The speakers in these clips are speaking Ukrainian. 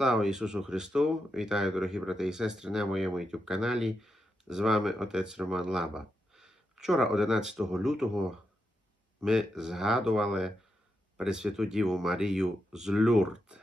Слава Ісусу Христу! Вітаю, дорогі брати і сестри, на моєму youtube каналі. З вами отець Роман Лаба. Вчора, 11 лютого, ми згадували Пресвяту Діву Марію з Люрд.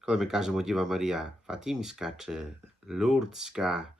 Коли ми кажемо Діва Марія Фатімська, чи Люрдська,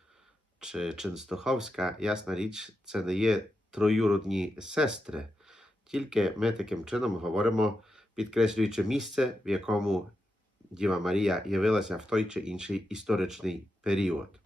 чи Ченстоховська, ясна річ, це не є троюродні сестри. Тільки ми таким чином говоримо, підкреслюючи місце, в якому Діва Марія явилася в той чи інший історичний період.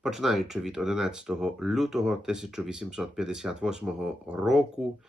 Починаючи від 11 лютого 1858 року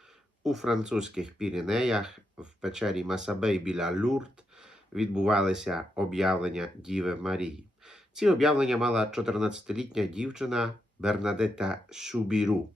у французьких Піренеях в печері Масабей біля Люрт відбувалися об'явлення Діви Марії. Ці об'явлення мала 14-літня дівчина Бернадетта Шубіру.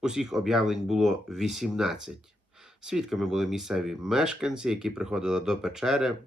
Усіх об'явлень було 18. Свідками були місцеві мешканці, які приходили до печери.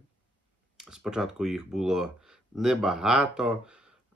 Спочатку їх було небагато,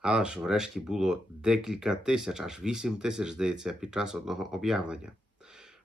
аж врешті було декілька тисяч, аж 8 тисяч, здається, під час одного об'явлення.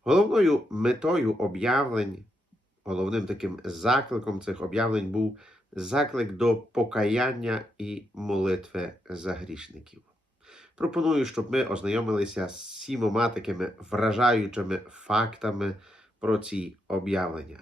Головною метою об'явлень, головним таким закликом цих об'явлень був заклик до покаяння і молитви за грішників. Пропоную, щоб ми ознайомилися з сімома такими вражаючими фактами про ці об'явлення.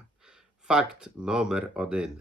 Факт номер один.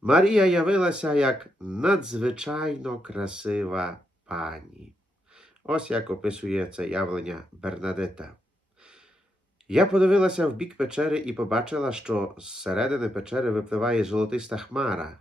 Марія явилася як надзвичайно красива пані. Ось як описує це явлення Бернадета. Я подивилася в бік печери і побачила, що зсередини печери випливає золотиста хмара,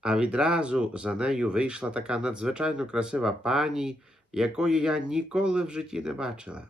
а відразу за нею вийшла така надзвичайно красива пані, якої я ніколи в житті не бачила.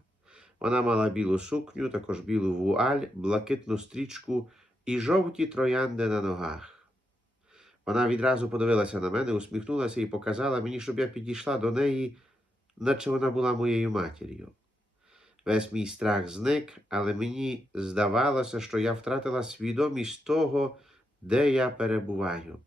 Вона мала білу сукню, також білу вуаль, блакитну стрічку і жовті троянди на ногах. Вона відразу подивилася на мене, усміхнулася і показала мені, щоб я підійшла до неї, наче вона була моєю матір'ю. Весь мій страх зник, але мені здавалося, що я втратила свідомість того, де я перебуваю.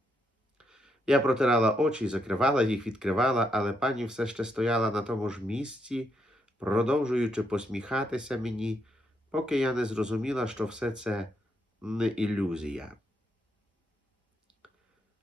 Я протирала очі, закривала їх, відкривала, але пані все ще стояла на тому ж місці, продовжуючи посміхатися мені, поки я не зрозуміла, що все це не ілюзія.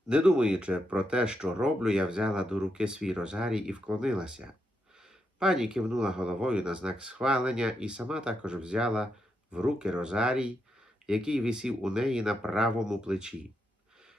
Не думаючи про те, що роблю, я взяла до руки свій розарій і вклонилася. Пані кивнула головою на знак схвалення і сама також взяла в руки розарій, який висів у неї на правому плечі.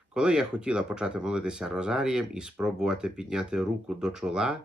Коли я хотіла почати молитися розарієм і спробувати підняти руку до чола,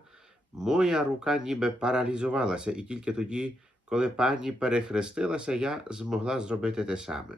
моя рука ніби паралізувалася, і тільки тоді, коли пані перехрестилася, я змогла зробити те саме.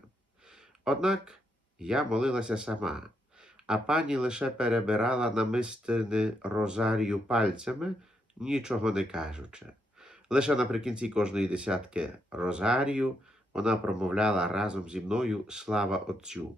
Однак я молилася сама а пані лише перебирала намистини розарію пальцями, нічого не кажучи. Лише наприкінці кожної десятки розарію вона промовляла разом зі мною слава Отцю.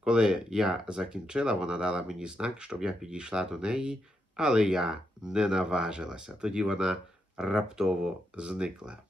Коли я закінчила, вона дала мені знак, щоб я підійшла до неї, але я не наважилася. Тоді вона раптово зникла.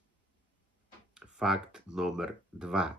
Факт номер два.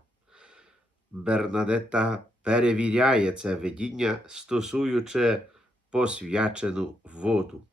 Бернадетта перевіряє це видіння, стосуючи посвячену воду.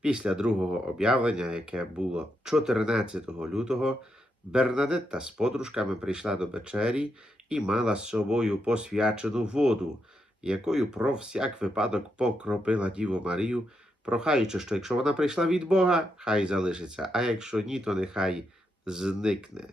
Після другого об'явлення, яке було 14 лютого, Бернадетта з подружками прийшла до печері і мала з собою посвячену воду, якою про всяк випадок покропила Діву Марію, прохаючи, що якщо вона прийшла від Бога, хай залишиться, а якщо ні, то нехай зникне.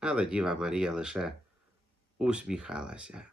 Але Діва Марія лише усміхалася.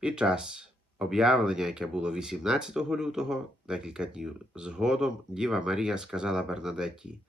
Під час об'явлення, яке було 18 лютого, декілька днів згодом, Діва Марія сказала Бернадетті,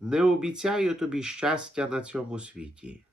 не обіцяю тобі щастя на цьому світі,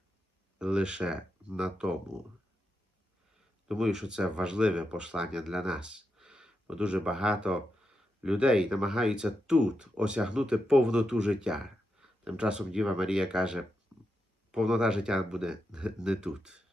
лише на тому. Думаю, що це важливе послання для нас, бо дуже багато людей намагаються тут осягнути повноту життя. Тим часом Діва Марія каже, повнота життя буде не тут.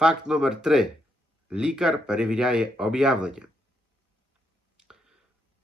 Факт номер 3. Лікар перевіряє об'явлення.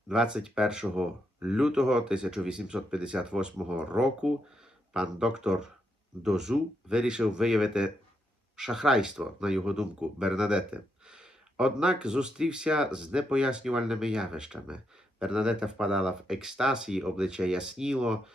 21 лютого 1858 року пан доктор Дозу вирішив виявити шахрайство, на його думку, Бернадети. Однак зустрівся з непояснювальними явищами. Бернадета впадала в екстаз, її обличчя ясніло,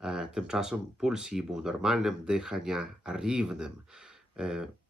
е, тим часом пульс її був нормальним, дихання рівним.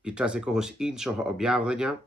Під час якогось іншого об'явлення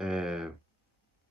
е,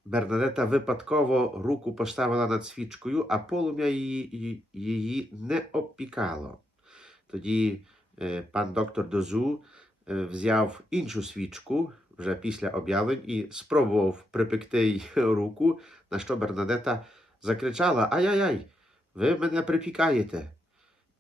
Бернадета випадково руку поставила над свічкою, а полум'я її, її не обпікало. Тоді е, пан доктор Дозу е, взяв іншу свічку вже після об'явлень і спробував припекти їй руку, на що Бернадета закричала: Ай-яй-яй, ви мене припікаєте.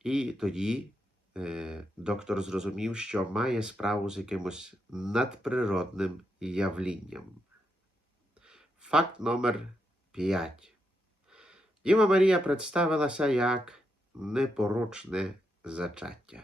І тоді доктор зрозумів, що має справу з якимось надприродним явлінням. Факт номер 5. Діва Марія представилася як непорочне зачаття.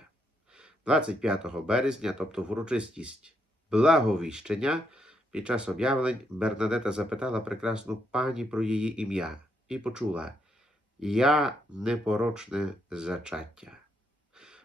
25 березня, тобто в урочистість благовіщення, під час об'явлень Бернадета запитала прекрасну пані про її ім'я і почула Я непорочне зачаття.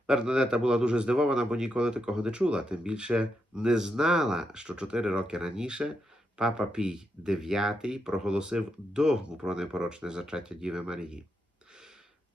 Бернадета була дуже здивована, бо ніколи такого не чула, тим більше не знала, що чотири роки раніше Папа Пій IX проголосив догму про непорочне зачаття Діви Марії.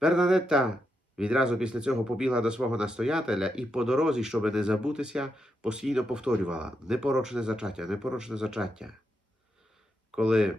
Бернадетта відразу після цього побігла до свого настоятеля і по дорозі, щоб не забутися, постійно повторювала непорочне зачаття, непорочне зачаття. Коли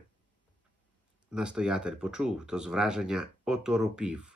настоятель почув, то з враження оторопів,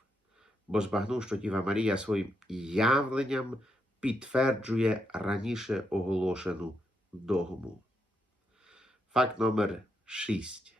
бо збагнув, що Діва Марія своїм явленням підтверджує раніше оголошену догму. Факт номер 6.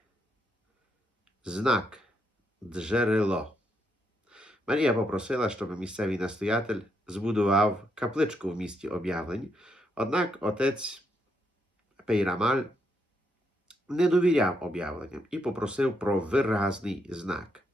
Знак джерело. Марія попросила, щоб місцевий настоятель збудував капличку в місті об'явлень. Однак отець Пейрамаль не довіряв об'явленням і попросив про виразний знак.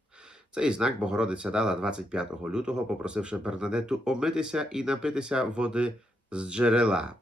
Цей знак Богородиця дала 25 лютого, попросивши Бернадету омитися і напитися води з джерела.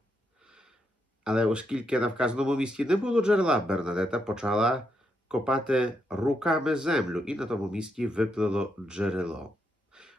Але оскільки на вказаному місці не було джерела, Бернадета почала копати руками землю, і на тому місці виплило джерело.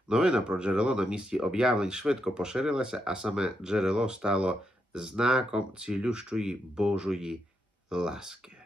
Новина про джерело на місці об'явлень швидко поширилася, а саме джерело стало знаком цілющої Божої ласки.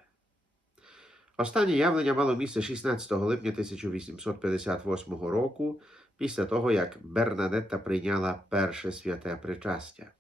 Останнє явлення мало місце 16 липня 1858 року, після того, як Бернадетта прийняла перше святе причастя.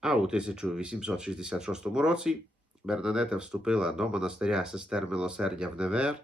А у 1866 році Бернадета вступила до монастиря сестер Милосердя в Невер,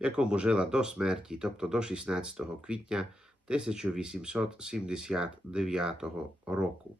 в якому жила до смерті, тобто до 16 квітня 1879 року.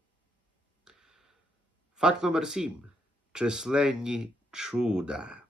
Факт номер 7. Численні чуда.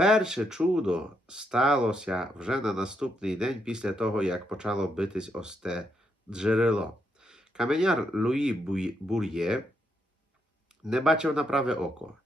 Перше чудо сталося вже на наступний день після того, як почало битись осте джерело. Каменяр Луї Бур'є не бачив на праве око,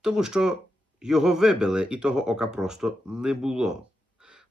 тому що його вибили, і того ока просто не було.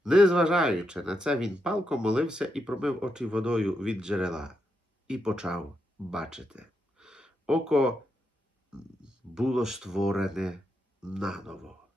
Незважаючи на це, він палко молився і промив очі водою від джерела і почав бачити. Око було створене наново.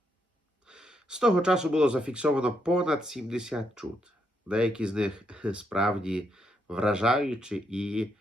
З того часу було зафіксовано понад 70 чуд. Деякі з них справді вражаючі і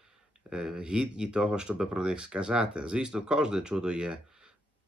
е, гідні того, щоб про них сказати. Звісно, кожне чудо є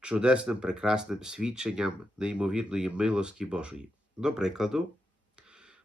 чудесним, прекрасним свідченням неймовірної милості Божої. До прикладу,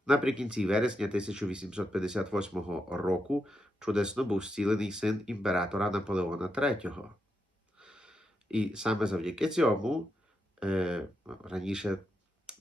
наприкінці вересня 1858 року чудесно був зцілений син імператора Наполеона III. І саме завдяки цьому е, раніше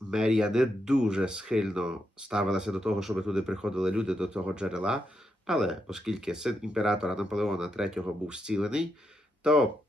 мерія не дуже схильно ставилася до того, щоб туди приходили люди до того джерела. Але оскільки син імператора Наполеона III був зцілений, то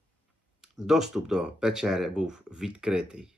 доступ до печери був відкритий.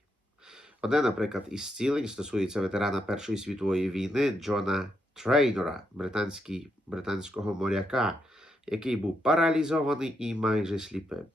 Одне, наприклад, із зцілень стосується ветерана Першої світової війни Джона Трейнора, британського моряка, який був паралізований і майже сліпим.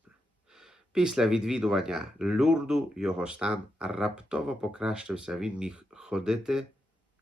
Після відвідування люрду його стан раптово покращився, він міг ходити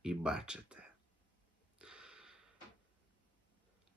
і бачити.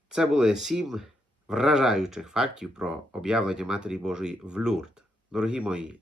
Це були сім вражаючих фактів про об'явлення Матері Божої в Люрд. Дорогі мої,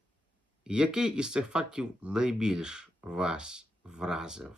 який із цих фактів найбільш вас вразив?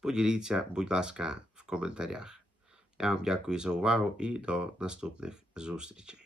Поділіться, будь ласка, в коментарях. Я вам дякую за увагу і до наступних зустрічей.